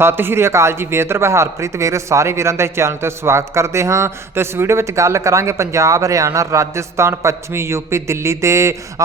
ਸਤਿ ਸ਼੍ਰੀ ਅਕਾਲ ਜੀ ਵੇਦਰ ਮੈਂ ਹਰਪ੍ਰੀਤ ਵੀਰ ਸਾਰੇ ਵੀਰਾਂ ਦਾ ਇਸ ਚੈਨਲ ਤੇ ਸਵਾਗਤ ਕਰਦੇ ਹਾਂ। ਤੇ ਇਸ ਵੀਡੀਓ ਵਿੱਚ ਗੱਲ ਕਰਾਂਗੇ ਪੰਜਾਬ ਹਰਿਆਣਾ ਰਾਜਸਥਾਨ ਪੱਛਮੀ ਯੂਪੀ ਦਿੱਲੀ ਦੇ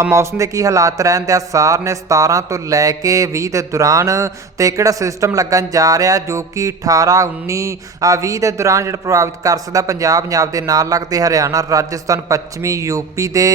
ਮੌਸਮ ਦੇ ਕੀ ਹਾਲਾਤ ਰਹਿਣ ਦੇ ਆਸਾਰ ਨੇ 17 ਤੋਂ ਲੈ ਕੇ 20 ਦੇ ਦੌਰਾਨ ਤੇ ਕਿਹੜਾ ਸਿਸਟਮ ਲੱਗਣ ਜਾ ਰਿਹਾ ਜੋ ਕਿ 18 19 ਅ, 20 ਦੇ ਦੌਰਾਨ ਜਿਹੜਾ ਪ੍ਰਭਾਵਿਤ ਕਰ ਸਕਦਾ ਪੰਜਾਬ ਪੰਜਾਬ ਦੇ ਨਾਲ ਲੱਗਦੇ ਹਰਿਆਣਾ ਰਾਜਸਥਾਨ ਪੱਛਮੀ ਯੂਪੀ ਦੇ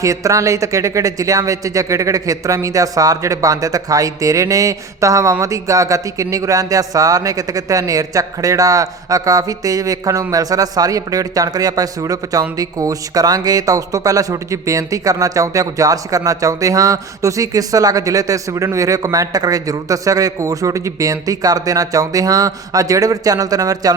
ਖੇਤਰਾਂ ਲਈ ਤਾਂ ਕਿਹੜੇ ਕਿਹੜੇ ਜ਼ਿਲ੍ਹਿਆਂ ਵਿੱਚ ਜਾਂ ਕਿਹੜੇ ਕਿਹੜੇ ਖੇਤਰਾਂ ਮੀਂਹ ਦੇ ਆਸਾਰ ਜਿਹੜੇ ਬੰਦੇ ਦਿਖਾਈ ਦੇ ਰਹੇ ਨੇ। ਤਾਂ ਹਵਾਵਾਂ ਦੀ ਗ- ਗਤੀ ਕਿੰਨੀ ਕੁ ਰਹਿਣ ਦੇ ਆਸਾਰ ਨੇ ਕਿਤੇ ਕਿਤੇ ਹਨੇਰ ਝੱਖੜ ਜਿਹੜਾ ਕਾਫੀ ਤੇਜ਼ ਵੇਖਣ ਨੂੰ ਮਿਲ ਸਕਦਾ। ਸਾਰੀ ਅਪਡੇਟ ਜਾਣਕਾਰੀ ਆਪਾਂ ਇਸ ਵੀਡੀਓ ਪਹੁੰਚਾਉਣ ਦੀ ਕੋਸ਼ਿਸ਼ ਕਰਾਂਗੇ। ਤਾਂ ਉਸ ਤੋਂ ਪਹਿਲਾਂ ਛੋਟੀ ਜਿਹੀ ਬੇਨਤੀ ਕਰਨਾ ਚਾਹੁੰਦੇ ਹਾਂ ਗੁਜ਼ਾਰਿਸ਼ ਕਰਨਾ ਚਾਹੁੰਦੇ ਹਾਂ। ਤੁਸੀਂ ਕਿਸ ਇਲਾਕੇ ਜ਼ਿਲ੍ਹੇ ਤੇ ਇਸ ਵੀਡੀਓ ਨੂੰ ਵੇਖ ਰਹੇ ਹੋ ਕਮੈਂਟ ਕਰਕੇ ਜਰੂਰ ਦੱਸਿਆ ਕਰੇ। ਇੱਕ ਹੋਰ ਛੋਟੀ ਜਿਹੀ ਬੇਨਤੀ ਕਰ ਦੇਣਾ ਚਾਹੁੰਦੇ ਹਾਂ। ਆ ਜਿਹੜੇ ਵੀ ਚੈਨਲ ਤੇ ਨਵੇਂ ਚੈਨਲ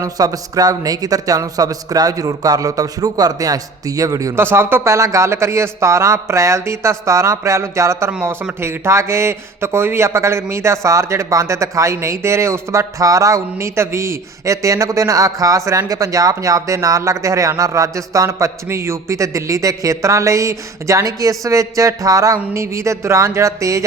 ਨੂੰ ਸਬਸਕ੍ਰਾਈਬ ਨਹੀਂ ਕੀਤਾ ਚੈਨਲ ਨੂੰ ਸਬਸਕ੍ਰਾਈਬ ਜਰੂਰ ਕਰ ਲਓ। ਤਾਂ ਸ਼ੁਰੂ ਕਰਦੇ ਹਾਂ ਇਸ ਦੀ ਇਹ ਵੀਡੀਓ ਨੂੰ। ਤਾਂ ਸਭ ਤੋਂ ਪਹਿਲਾਂ ਗੱਲ ਕਰੀਏ 17 ਅਪ੍ਰੈਲ ਦੀ, ਤਾਂ 17 ਅਪ੍ਰੈਲ ਨੂੰ ਜ਼ਿਆਦਾਤਰ ਮੌਸਮ ਠੀਕ ਠਾਕ ਹੈ ਤਾਂ ਕੋਈ ਵੀ ਆਪਾਂ ਗੱਲ ਮੀਂਹ ਦਾ ਸਾਰ ਜਿਹੜੇ ਬੰਦੇ ਦਿਖਾਈ ਨਹੀਂ ਦੇ ਰਹੇ, ਉਸ ਤੋਂ ਬਾਅਦ 18 19 ਤੇ 20 ਇਹ ਤਿੰਨ ਕੁ ਦਿਨ ਖਾਸ ਰਹਿਣਗੇ ਪੰਜਾਬ ਪੰਜਾਬ ਦੇ ਨਾਲ ਲੱਗਦੇ ਹਰਿਆਣਾ, ਰਾਜਸਥਾਨ, ਪੱਛਮੀ ਯੂਪੀ ਤੇ ਦਿੱਲੀ ਦੇ ਖੇਤਰਾਂ ਲਈ। ਯਾਨੀ ਕਿ ਇਸ ਵਿੱਚ 18 19 20 ਦੇ ਦੌਰਾਨ ਜਿਹੜਾ ਤੇਜ਼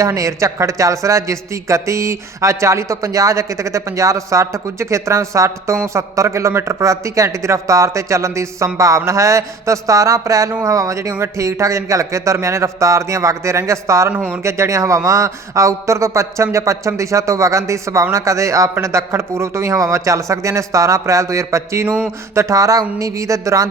ਹਨੇਰ ਝੱਖੜ ਚੱਲ ਰਿਹਾ ਜਿਸ ਦੀ ਗਤੀ ਆ 40 ਤੋਂ 50 ਜਾਂ ਕਿਤੇ ਕਿਤੇ 50 ਤੋਂ 60 ਕੁਝ ਖੇਤਰਾਂ ਵਿੱਚ 60 ਤੋਂ 70 ਕਿਲੋਮੀਟਰ ਪ੍ਰਤੀ ਘੰਟੇ ਦੀ ਰਫ਼ਤਾਰ ਤੇ ਚੱਲਣ ਦੀ ਸੰਭਾਵਨਾ ਹੈ। ਤਾਂ 17 ਅਪ੍ਰੈਲ ਨੂੰ ਹਵਾਵਾਂ ਜਿਹੜੀਆਂ ਹੋਣਗੀਆਂ ਠੀਕ ਠਾਕ ਯਾਨੀ ਕਿ ਹਲਕੇ ਦਰਮਿਆਨੇ ਰਫ਼ਤਾਰ ਦੀਆਂ ਵਗਦੇ ਰਹਿਣਗੀਆਂ। 17 ਨੂੰ ਹੋਣਗੀਆਂ ਜਿਹੜੀਆਂ ਹਵਾਵਾਂ ਉੱਤਰ ਤੋਂ ਪੱਛਮ ਜਾਂ ਪੱਛਮ ਦਿਸ਼ਾ ਤੋਂ ਵਗਣ ਦੀ ਸੰਭਾਵਨਾ ਕਦੇ ਆਪਣੇ ਦੱਖਣ ਪੂਰਬ ਤੋਂ ਵੀ ਹਵਾਵਾਂ ਚੱਲ ਸਕਦੀਆਂ ਨੇ। 17 ਅਪ੍ਰੈਲ 2025 ਨੂੰ ਤਾਂ 18 19 20 ਦੇ ਦੌਰਾਨ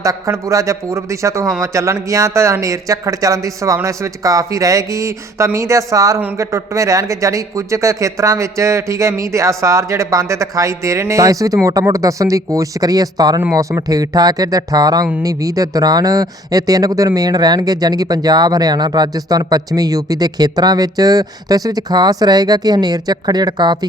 ਦੱਖਣ ਪੂਰਾ ਜਾਂ ਪੂਰਬ ਦਿਸ਼ਾ ਤੋਂ ਹਵਾਵਾਂ ਚੱਲਣਗੀਆਂ ਤਾਂ ਹਨੇਰ ਝੱਖੜ ਚੱਲਣ ਦੀ ਸੰਭਾਵਨਾ ਇਸ ਵਿੱਚ ਕਾਫੀ ਰਹੇਗੀ। ਤਾਂ ਮੀਂਹ ਦੇ ਆਸਾਰ ਹੋਣਗੇ, ਟੁੱਟਵੇਂ ਰਹਿਣਗੇ ਜਾਨੀ ਕੁਝ ਕੁ ਖੇਤਰਾਂ ਵਿੱਚ ਠੀਕ ਹੈ, ਮੀਂਹ ਦੇ ਆਸਾਰ ਜਿਹੜੇ ਬੰਦੇ ਦਿਖਾਈ ਦੇ ਰਹੇ ਨੇ। ਤਾਂ ਇਸ ਵਿੱਚ ਮੋਟਾ-ਮੋਟਾ ਦੱਸਣ ਦੀ ਕੋਸ਼ਿਸ਼ ਕਰੀਏ 17 ਨੂੰ ਮੌਸਮ ਠੀਕ ਠਾਕ ਹੈ ਤੇ 18 19 20 ਦੇ ਦੌਰਾਨ ਇਹ ਤਿੰਨ ਕੁ ਦਿਨ ਮੇਨ ਰਹਿਣਗੇ ਜਾਨੀ ਕਿ ਪੰਜਾਬ, ਹਰਿਆਣਾ, ਰਾਜਸਥਾਨ, ਪੱਛਮੀ ਯੂਪੀ ਦੇ ਖੇਤਰਾਂ ਵਿੱਚ। ਤਾਂ ਇਸ ਵਿੱਚ ਖਾਸ ਰਹੇਗਾ ਕਿ ਹਨੇਰ ਝੱਖੜ ਜਿਹੜਾ ਕਾਫੀ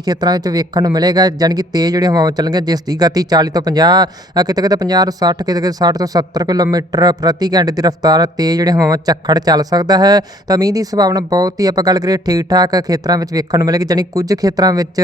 ਖੇਤਰਾਂ ਵਿੱਚ ਵੇਖਣ ਨੂੰ ਮਿਲੇਗਾ ਜਾਨੀ ਕਿ ਤੇਜ਼ ਜਿਹੜੀਆਂ ਹਵਾਵਾਂ ਚੱਲਣਗੀਆਂ, ਜਿਸ ਦੀ ਗਤੀ 40 ਤੋਂ 50 ਕਿਤੇ ਕਿਤੇ 50 ਤੋਂ 60 ਕਿਤੇ ਕਿਤੇ 60 ਤੋਂ 70 ਕਿਲੋਮੀਟਰ ਪ੍ਰਤੀ ਘੰਟੇ ਦੀ ਰਫ਼ਤਾਰ ਤੇਜ਼ ਜਿਹੜੀਆਂ ਹਵਾਵਾਂ ਝੱਖੜ ਚੱਲ ਸਕਦਾ ਹੈ। ਤਾਂ ਮੀਂਹ ਦੀ ਸੰਭਾਵਨਾ ਬਹੁਤ ਹੀ, ਆਪਾਂ ਗੱਲ ਕਰੀਏ ਠੀਕ ਠਾਕ ਖੇਤਰਾਂ ਵਿੱਚ ਵੇਖਣ ਨੂੰ ਮਿਲੇਗੀ ਜਾਨੀ ਕੁਝ ਖੇਤਰਾਂ ਵਿੱਚ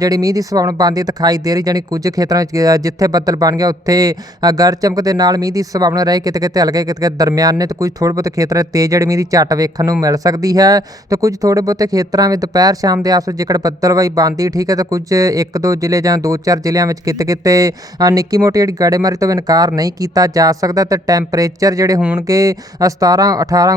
ਜਿਹੜੀ ਮੀਂਹ ਦੀ ਸੰਭਾਵਨਾ ਬਣਦੀ ਦਿਖਾਈ ਦੇ ਰਹੀ ਜਾਨੀ ਕੁਝ ਖੇਤਰਾਂ ਵਿੱਚ ਜਿੱਥੇ ਬੱਦਲ ਬਣ ਗਿਆ, ਉੱਥੇ ਗਰ ਚਮਕ ਦੇ ਨਾਲ ਮੀਂਹ ਦੀ ਸੰਭਾਵਨਾ ਰਹੀ, ਕਿਤੇ ਕਿਤੇ ਹਲਕੇ, ਕਿਤੇ ਕਿਤੇ ਦਰਮਿਆਨੇ, ਤੇ ਕੁਝ ਥੋੜ੍ਹੇ ਬਹੁਤੇ ਖੇਤਰਾਂ 'ਚ ਤੇਜ਼ ਜਿਹੜੀ ਮੀਂਹ ਦੀ ਝੱਟ ਵੇਖਣ ਨੂੰ ਮਿਲ ਸਕਦੀ ਹੈ। ਤੇ ਕੁਝ ਥੋੜ੍ਹੇ ਬਹੁਤੇ ਖੇਤਰਾਂ ਵਿੱਚ ਦੁਪਹਿਰ ਸ਼ਾਮ ਦੇ ਆਸ-ਪਾਸ ਜੇਕਰ ਬੱਦਲਵਾਈ ਬਣਦੀ, ਠੀਕ ਹੈ, ਤਾਂ ਕੁਝ ਇੱਕ ਦੋ ਜ਼ਿਲ੍ਹੇ ਜਾਂ ਦੋ ਚਾਰ ਜ਼ਿਲ੍ਹਿਆਂ ਵਿੱਚ ਕਿਤੇ ਕਿਤੇ ਨਿੱਕੀ ਮੋਟੀ ਜਿਹੜੀ ਗੜੇਮਾਰੀ ਤੋਂ ਇਨਕਾਰ ਨਹੀਂ ਕੀਤਾ ਜਾ ਸਕਦਾ ਤੇ ਟੈਂਪਰੇਚਰ ਜਿਹੜੇ ਹੋਣਗੇ ਅ, 17 18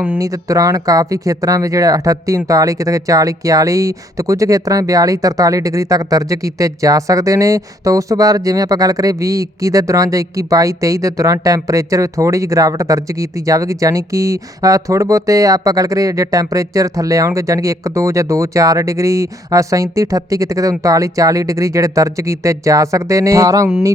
19 ਦੇ ਦੌਰਾਨ ਕਾਫੀ ਖੇਤਰਾਂ ਵਿੱਚ ਜਿਹੜਾ 38 39 ਕਿਤੇ 40 41 ਤੇ ਕੁਝ ਖੇਤਰਾਂ 42 43 ਡਿਗਰੀ ਤੱਕ ਦਰਜ ਕੀਤੇ ਜਾ ਸਕਦੇ ਨੇ। ਤਾਂ ਉਸ ਤੋਂ ਬਾਅਦ ਜਿਵੇਂ ਆਪਾਂ ਗੱਲ ਕਰੀਏ 20 21 ਦੇ ਦੌਰਾਨ ਜਾਂ 21 22 23 ਦੇ ਦੌਰਾਨ ਟੈਂਪਰੇਚਰ ਵਿੱਚ ਥੋੜੀ ਜਿਹੀ ਗਿਰਾਵਟ ਦਰਜ ਕੀਤੀ ਜਾਵੇਗੀ ਯਾਨੀ ਕਿ ਅ, ਥੋੜ੍ਹੇ ਬਹੁਤੇ ਆਪਾਂ ਗੱਲ ਕਰੀਏ ਜੇ ਟੈਂਪਰੇਚਰ ਥੱਲੇ ਆਉਣਗੇ ਯਾਨੀ ਕਿ 1 2 ਜਾਂ 2 4 ਡਿਗਰੀ ਅ, 37 38 ਕਿਤੇ ਕਿਤੇ 39 40 ਡਿਗਰੀ ਜਿਹੜੇ ਦਰਜ ਕੀਤੇ ਜਾ ਸਕਦੇ ਨੇ। 18 19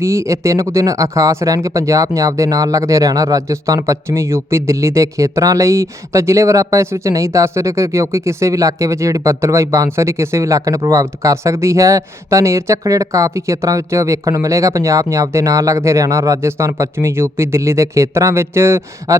20 ਇਹ ਤਿੰਨ ਕੁ ਦਿਨ ਅ, ਖਾਸ ਰਹਿਣਗੇ। ਪੰਜਾਬ ਪੰਜਾਬ ਦੇ ਨਾਲ ਲੱਗਦੇ ਹਰਿਆਣਾ ਰਾਜਸਥਾਨ ਪੱਛਮੀ ਯੂਪੀ ਦਿੱਲੀ ਦੇ ਖੇਤਰਾਂ ਲਈ। ਤਾਂ ਜ਼ਿਲ੍ਹੇ ਵਾਰ ਆਪਾਂ ਇਸ ਵਿੱਚ ਨਹੀਂ ਦੱਸ ਸਕਦੇ ਕਿਉਂਕਿ ਕਿਸੇ ਵੀ ਇਲਾਕੇ ਵਿੱਚ ਜਿਹੜੀ ਬੱਦਲਵਾਈ ਬਣ ਸਕਦੀ ਕਿਸੇ ਵੀ ਇਲਾਕੇ ਨੂੰ ਪ੍ਰਭਾਵਿਤ ਕਰ ਸਕਦੀ ਹੈ। ਤਾਂ ਨੇਰ ਝੱਖੜ ਜਿਹੜਾ ਕਾਫੀ ਖੇਤਰਾਂ ਵਿੱਚ ਵੇਖਣ ਨੂੰ ਮਿਲੇਗਾ। ਪੰਜਾਬ ਪੰਜਾਬ ਦੇ ਨਾਲ ਲੱਗਦੇ ਹਰਿਆਣਾ ਰਾਜਸਥਾਨ ਪੱਛਮੀ ਯੂਪੀ ਦਿੱਲੀ ਦੇ ਖੇਤਰਾਂ ਵਿੱਚ।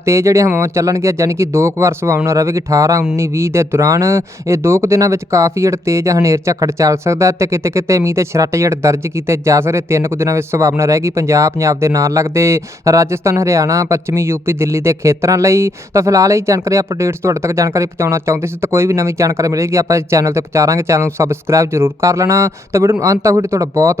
ਤੇਜ਼ ਜਿਹੜੀਆਂ ਹਵਾਵਾਂ ਚੱਲਣਗੀਆਂ ਯਾਨੀ ਕਿ ਦੋ ਕੁ ਵਾਰ ਸੰਭਾਵਨਾ ਰਹੇਗੀ 18 19 20 ਦੇ ਦੌਰਾਨ। ਇਹ ਦੋ ਕੁ ਦਿਨਾਂ ਵਿੱਚ ਕਾਫੀ ਜਿਹੜਾ ਤੇਜ਼ ਹਨੇਰ ਝੱਖੜ ਚੱਲ ਸਕਦਾ ਤੇ ਕਿਤੇ ਕਿਤੇ ਮੀਂਹ ਤੇ ਛਰਟ ਜਿਹੜੇ ਦਰਜ ਕੀਤੇ ਜਾ ਸਕਦੇ। ਤਿੰਨ ਕੁ ਦਿਨਾਂ ਵਿੱਚ ਸੰਭਾਵਨਾ ਰਹੇਗੀ। ਪੰਜਾਬ ਪੰਜਾਬ ਦੇ ਨਾਲ ਲੱਗਦੇ ਰਾਜਸਥਾਨ, ਹਰਿਆਣਾ, ਪੱਛਮੀ ਯੂਪੀ ਦਿੱਲੀ ਦੇ ਖੇਤਰਾਂ ਲਈ। ਤਾਂ ਫਿਲਹਾਲ ਇਹ ਜਾਣਕਾਰੀ ਅਪਡੇਟਸ ਤੁਹਾਡੇ ਤੱਕ ਜਾਣਕਾਰੀ ਪਹੁੰਚਾਉਣਾ ਚਾਹੁੰਦੇ ਸੀ। ਤਾਂ ਕੋਈ ਵੀ ਨਵੀਂ ਜਾਣਕਾਰੀ ਮਿਲੇਗੀ, ਆਪਾਂ ਇਸ ਚੈਨਲ ਤੇ ਪਹੁੰਚਾਵਾਂਗੇ ਚੈਨਲ ਨੂੰ ਸਬਸਕ੍ਰਾਈਬ ਜ਼ਰੂਰ ਕਰ ਲੈਣਾ। ਤਾਂ ਵੀਡੀਓ ਨੂੰ ਅੰਤ ਤੱਕ ਵੀਡੀਓ ਤੁਹਾਡਾ ਬਹੁਤ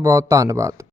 ਬਹੁਤ ਧੰਨਵਾਦ।